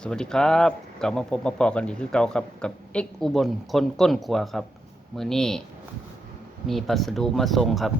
สวัสดีครับกลับมาพบมาพอกันอีกคือเก่าครับกับเอ็กอุบลคนก้นขวาครับ มือนี้มีพัสดุมาส่งครับ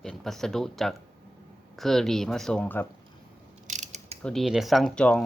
เป็นพัสดุจากเคอรี่มาส่งครับพอดีได้สั่งจอง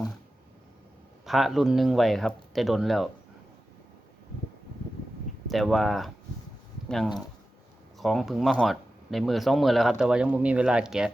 พระรุ่นหนึ่งไว้ครับ แต่โดนแล้ว แต่ว่ายังของพึงมาหอดในมือสองมือแล้วครับ แต่ว่ายังไม่มีเวลาแกะ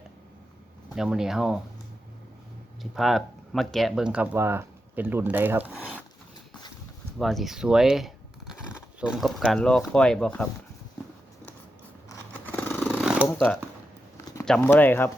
เดี๋ยวมันนี้เฮาสิภาพมาแกะเบิ่งครับว่าเป็นรุ่นใดครับ ว่าสิสวย สมกับการรอคอยบ่ครับ ผมก็จำบ่ได้ครับ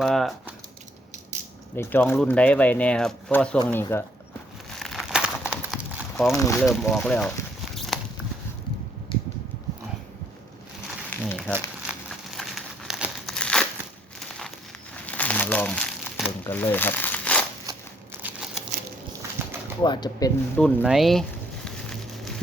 ว่าได้จองรุ่นใดไว้แน่ครับ เพราะว่าช่วงนี้ก็ของนี่เริ่มออกแล้ว นี่ครับ มา ลองเบิ่งกันเลยครับ ว่าจะเป็นรุ่นไหน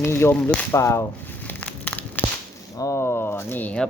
นิยมหรือเปล่าอ๋อนี่ครับ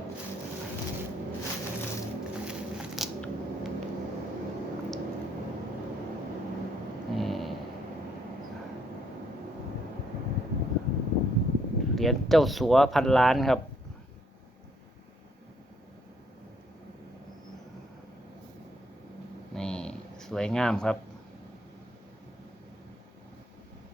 เหรียญเจ้าสัวพันล้านครับ นี่ สวยงามครับ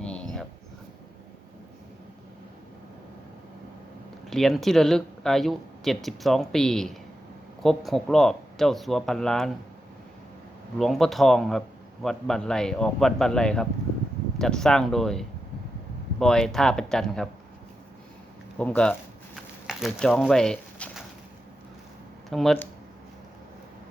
นี่ครับ เหรียญที่ระลึกอายุ 72 ปี ครบ 6 รอบเจ้าสัวพันล้าน หลวงพ่อทองครับ วัดบันไลออกวัดบันไลครับ จัดสร้างโดย บอยท่าประจันครับ ผมก็ได้จองไว้ทั้งหมด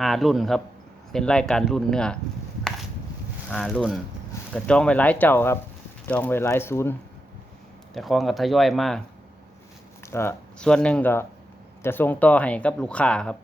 หารุ่นครับ เป็นรายการรุ่นเนื้อหารุ่นก็จองไว้หลายเจ้าครับ จองไว้หลายศูนย์แต่ของก็ทยอยมาก็ส่วนหนึ่งก็จะส่งต่อให้กับลูกค้าครับ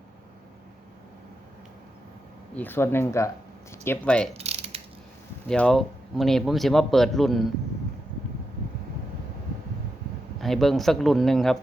อีกส่วนหนึ่งก็เก็บไว้เดี๋ยวมื้อนี้ผมสิมาเปิดรุ่น ให้เบิ่งสักรุ่นหนึ่งครับ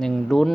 หนึ่งรุ่น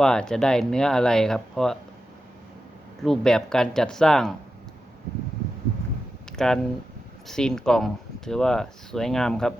ว่าจะได้เนื้ออะไรครับ เพราะรูปแบบการจัดสร้าง การซีนกล่องถือว่าสวยงามครับ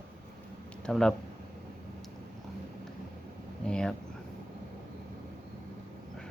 สำหรับนี่ครับ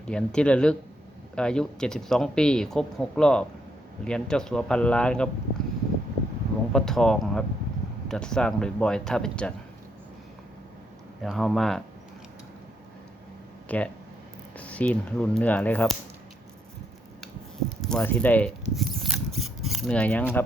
เหรียญที่ระลึกอายุ 72 ปี ครบ 6 รอบ เหรียญเจ้าสัวพันล้านครับ หลวงพ่อทองครับ จัดสร้างโดยบอยท่าเป็นจันเดี๋ยวเข้ามา แกะ ซีนรุ่นเนื้อเลยครับ ว่าที่ได้เนื้อยังครับ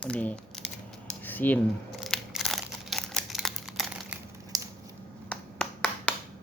วันนี้ซีน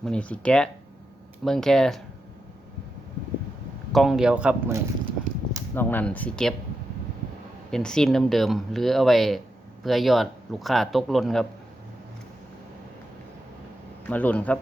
มันนี้สิแกะเบิ่งแค่กล้องเดียวครับมันนอกนั้นสิเก็บ เป็นซีนเดิมๆหรือเอาไว้เพื่อยอดลูกค้าตกหล่นครับ มาลุ่นครับ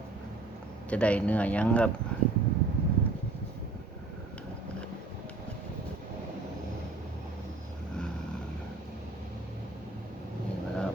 จะได้เนื้อยังครับอืมนี่ครับ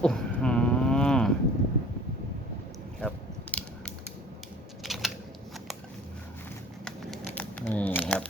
โอ้โหครับ นี่ครับ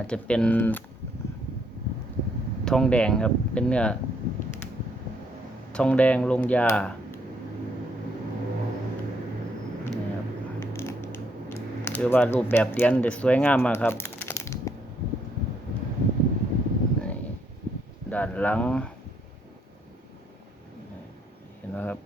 น่าจะเป็นทองแดงครับ เป็นเนื้อทองแดงลงยานี่ครับคือว่ารูปแบบเหรียญเด็ดสวยงามมากครับ ด้านหลัง เห็นไหมครับ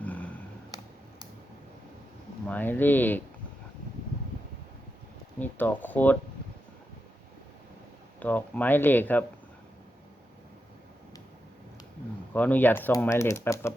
อืมหมายเลข มีตอกโคดตอกไม้เหล็กครับขออนุญาตส่องไม้เหล็กแป๊บครับ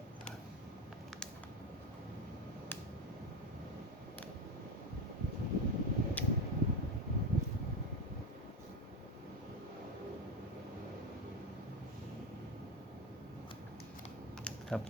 ครับ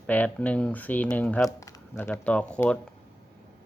แปดหนึ่งสี่หนึ่งครับ แล้วก็ต่อโค้ด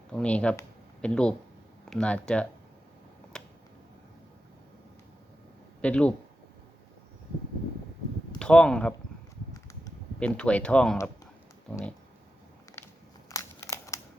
ตรงนี้ครับ เป็นรูปน่าจะ เป็นรูปท่องครับ เป็นถ้วยท่องครับ ตรงนี้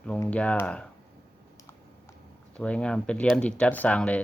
ลงยา สวยงามเป็นเหรียญที่จัดสร้างเลย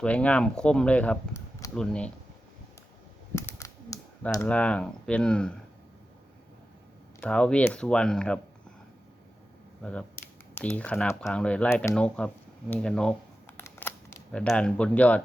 สวยงามคมเลยครับ รุ่นนี้ ด้านล่างเป็น ท้าวเวสสุวรรณครับแล้วก็ตีขนาบขางเลยไล่กระนกครับมีกระนกแล้วด้านบนยอด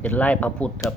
เป็นไล่พระพุทธครับ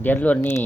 เหรียญรุ่นนี้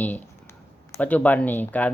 ปัจจุบันนี่การ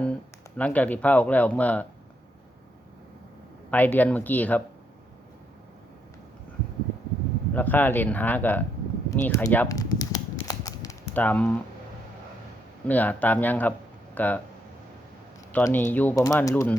หลังจากที่ผ้าออกแล้วเมื่อปลายเดือนเมื่อกี้ครับ ราคาเหรียญหาก็มีขยับตามเนื้อตามยังครับ ก็ตอนนี้อยู่ประมาณรุ่น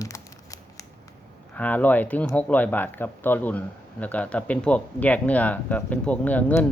ห้าร้อยถึงหกร้อยบาทครับต่อรุ่น แล้วก็ถ้าเป็นพวกแยกเนื้อก็เป็นพวกเนื้อเงิน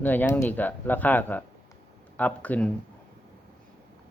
เนื้อยังนี่ก็ราคาก็อัพขึ้น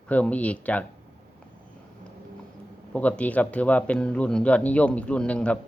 เพิ่มไปอีกจาก ปกติครับถือว่าเป็นรุ่นยอดนิยมอีกรุ่นหนึ่งครับ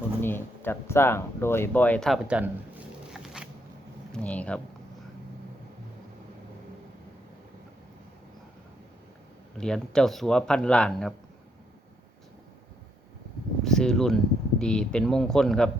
รุ่นนี้จัดสร้างโดยบอยท่าประจันนี่ครับ เหรียญเจ้าสัวพันล้านครับ ซื้อรุ่นดีเป็นมงคลครับ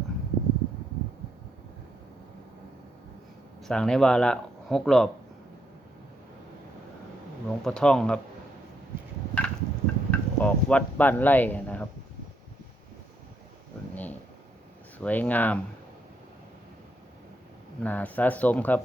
สั่งในวาระหกรอบ หลวงพ่อท่องครับ ออกวัดบ้านไร่นะครับนนี้สวยงามน่าสะสมครับ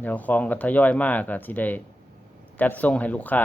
เดี๋ยวของก็ทยอยมากอะที่ได้จัดส่งให้ลูกค้า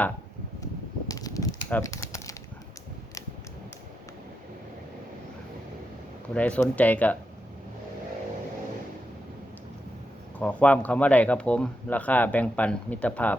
ครับผู้ใดสนใจก็ขอความคำว่าใดครับผม ราคาแบ่งปันมิตรภาพ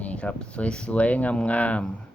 นี่ครับ สวยๆ งามๆ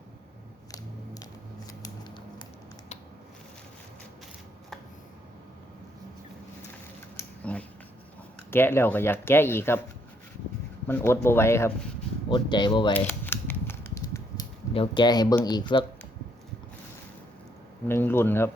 แกะแล้วก็อยากแกะอีกครับ มันอดบ่ไหวครับ อดใจบ่ไหวเดี๋ยวแกะให้เบิ่งอีกสักหนึ่งรุ่นครับ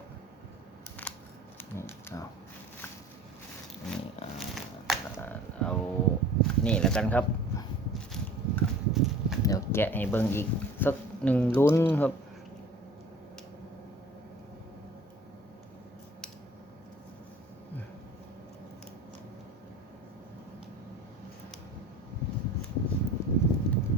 เอานี่เอานี่แล้วกันครับ เดี๋ยวแกะให้เบิ่งอีกสักหนึ่งลุ้นครับ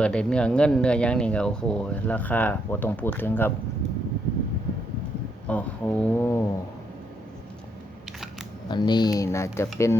เปิดได้เนื้อเงินเนื้อยังนี่ก็โอ้โหราคาบ่ต้องพูดถึงครับ โอ้โห อันนี้น่าจะเป็น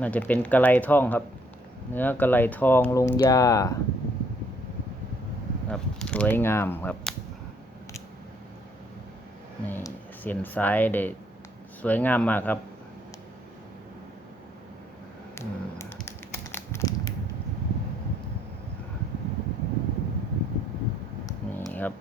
น่าจะเป็นกระไลทองครับ เนื้อกระไลทองลงยาครับสวยงามครับนี่เส้นซ้ายได้สวยงามมากครับอืมนี่ครับ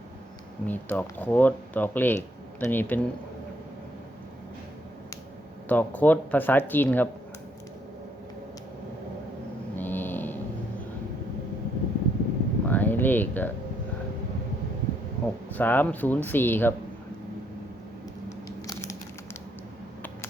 มี ตอกโค้ดตอกเลข ตัวนี้เป็น ตอกโค้ดภาษาจีนครับนี่หมายเลขอะหกสามศูนย์สี่ครับ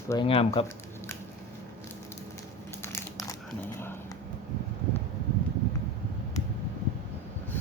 สวยงามครับ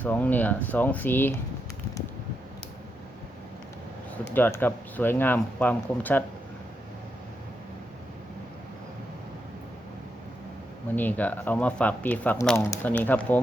สองเนื้อสองสี ยอดครับสวยงามความคมชัดมื่อนี้ก็เอามาฝากปีฝากน้องตอนนี้ครับผม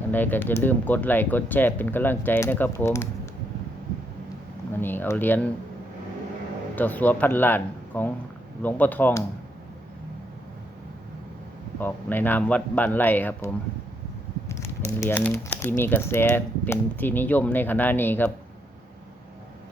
อันใดก็จะลืมกดไลค์กดแชร์เป็นกำลังใจนะครับผมมื่อนี้เอาเหรียญเจ้าสัวพันล้านของหลวงพ่อทอง ออกในนามวัดบ้านไร่ครับผม เป็นเหรียญที่มีกระแสเป็นที่นิยมในขณะนี้ครับ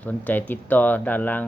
สนใจติดต่อด้านล่าง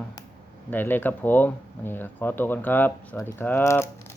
ได้เลยครับผมวันนี้ขอตัวกันครับ สวัสดีครับ